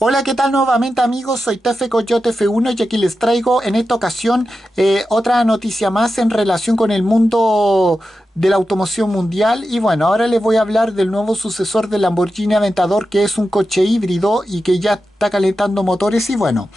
Hola, ¿qué tal nuevamente amigos? Soy Tefe Coyote F1 y aquí les traigo en esta ocasión eh, otra noticia más en relación con el mundo de la automoción mundial. Y bueno, ahora les voy a hablar del nuevo sucesor del Lamborghini Aventador que es un coche híbrido y que ya está calentando motores. Y bueno,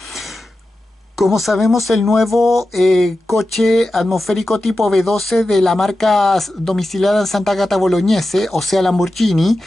como sabemos, el nuevo eh, coche atmosférico tipo V12 de la marca domiciliada en Santa Gata Bolognese, o sea Lamborghini,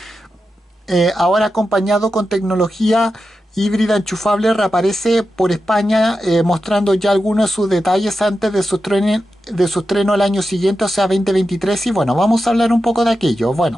eh, ahora acompañado con tecnología híbrida enchufable, reaparece por España eh, mostrando ya algunos de sus detalles antes de su, estreno, de su estreno el año siguiente, o sea 2023. Y bueno, vamos a hablar un poco de aquello. Bueno,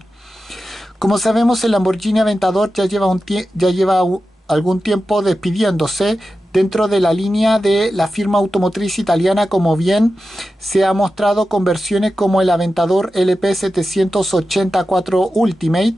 como sabemos, el Lamborghini Aventador ya lleva, ya lleva algún tiempo despidiéndose dentro de la línea de la firma automotriz italiana, como bien se ha mostrado con versiones como el Aventador LP784 Ultimate,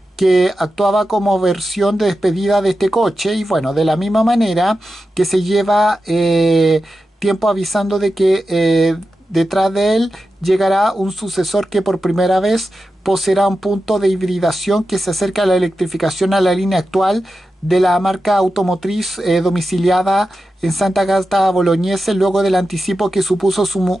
que actuaba como versión de despedida de este coche y bueno, de la misma manera que se lleva eh, tiempo avisando de que eh, detrás de él llegará un sucesor que por primera vez poseerá un punto de hibridación que se acerca a la electrificación a la línea actual de la marca automotriz eh, domiciliada en Santa Gata Bolognese luego del anticipo que supuso su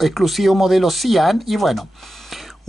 exclusivo modelo Cian. Y bueno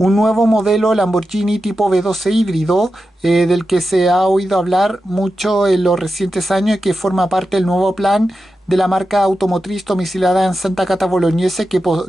un nuevo modelo Lamborghini tipo V12 híbrido eh, del que se ha oído hablar mucho en los recientes años y que forma parte del nuevo plan de la marca automotriz domiciliada en Santa Cata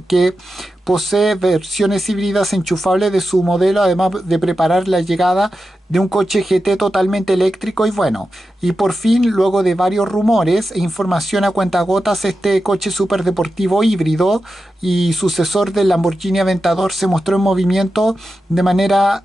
que posee versiones híbridas enchufables de su modelo, además de preparar la llegada de un coche GT totalmente eléctrico. Y bueno, y por fin, luego de varios rumores e información a cuentagotas, este coche superdeportivo híbrido y sucesor del Lamborghini Aventador se mostró en movimiento de manera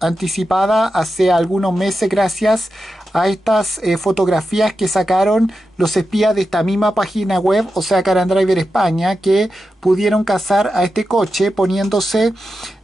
anticipada hace algunos meses gracias a estas eh, fotografías que sacaron los espías de esta misma página web, o sea, Caran Driver España, que pudieron cazar a este coche poniéndose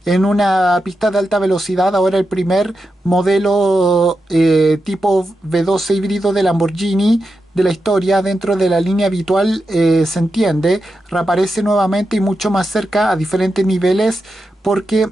en una pista de alta velocidad. Ahora el primer modelo eh, tipo V12 híbrido de Lamborghini de la historia dentro de la línea habitual eh, se entiende, reaparece nuevamente y mucho más cerca a diferentes niveles porque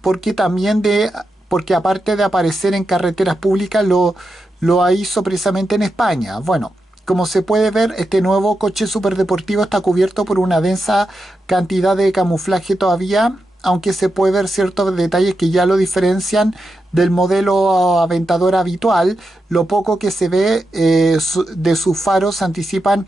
porque también de porque aparte de aparecer en carreteras públicas lo, lo hizo precisamente en España. Bueno, como se puede ver, este nuevo coche superdeportivo está cubierto por una densa cantidad de camuflaje todavía, aunque se puede ver ciertos detalles que ya lo diferencian del modelo aventador habitual. Lo poco que se ve eh, de sus faros anticipan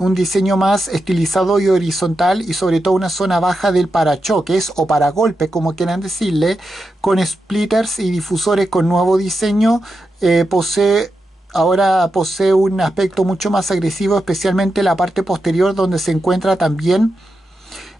un diseño más estilizado y horizontal y sobre todo una zona baja del parachoques o paragolpe como quieran decirle con splitters y difusores con nuevo diseño eh, posee ahora posee un aspecto mucho más agresivo especialmente la parte posterior donde se encuentra también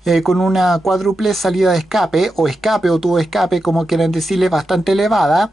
eh, con una cuádruple salida de escape o escape o tubo de escape como quieran decirle bastante elevada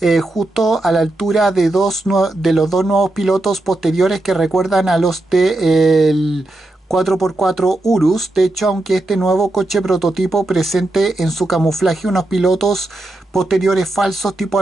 eh, justo a la altura de, dos de los dos nuevos pilotos posteriores que recuerdan a los de el 4x4 Urus. De hecho, aunque este nuevo coche prototipo presente en su camuflaje unos pilotos posteriores falsos tipo,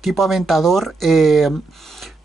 tipo Aventador, eh,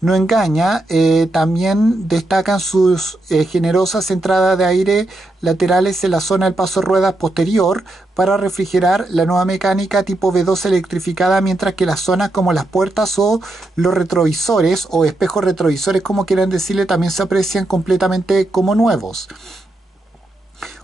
no engaña. Eh, también destacan sus eh, generosas entradas de aire laterales en la zona del paso ruedas posterior para refrigerar la nueva mecánica tipo V2 electrificada, mientras que las zonas como las puertas o los retrovisores o espejos retrovisores, como quieran decirle, también se aprecian completamente como nuevos.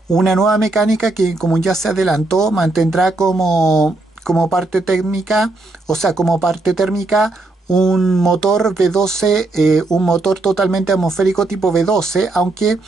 Una nueva mecánica que, como ya se adelantó, mantendrá como, como parte técnica, o sea, como parte térmica, un motor V12, eh, un motor totalmente atmosférico tipo V12, aunque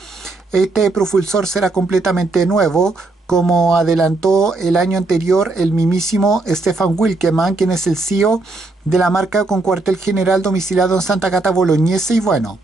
este propulsor será completamente nuevo, como adelantó el año anterior el mismísimo Stefan Wilkeman, quien es el CEO de la marca con cuartel general domiciliado en Santa Cata Bolognese y bueno.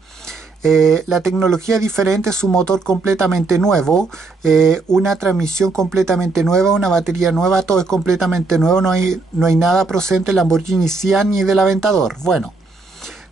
Eh, la tecnología diferente, su motor completamente nuevo, eh, una transmisión completamente nueva, una batería nueva, todo es completamente nuevo, no hay, no hay nada procedente del Lamborghini Sian ni del Aventador. Bueno,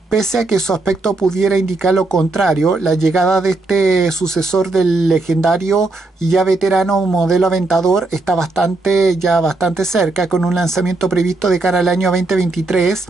pese a que su aspecto pudiera indicar lo contrario, la llegada de este sucesor del legendario y ya veterano modelo Aventador está bastante, ya bastante cerca, con un lanzamiento previsto de cara al año 2023,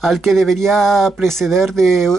al que debería preceder de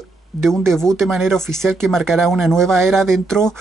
de un debut de manera oficial que marcará una nueva era dentro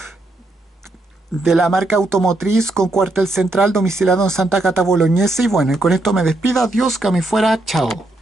de la marca automotriz con cuartel central domiciliado en Santa Cata Bolognese. Y bueno, con esto me despido. Adiós, que me fuera. Chao.